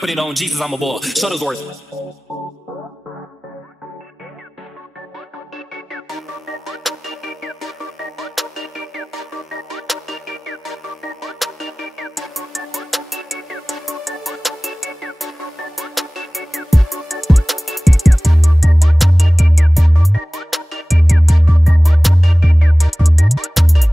Put it on Jesus, I'm a boy. Shuttlesworth.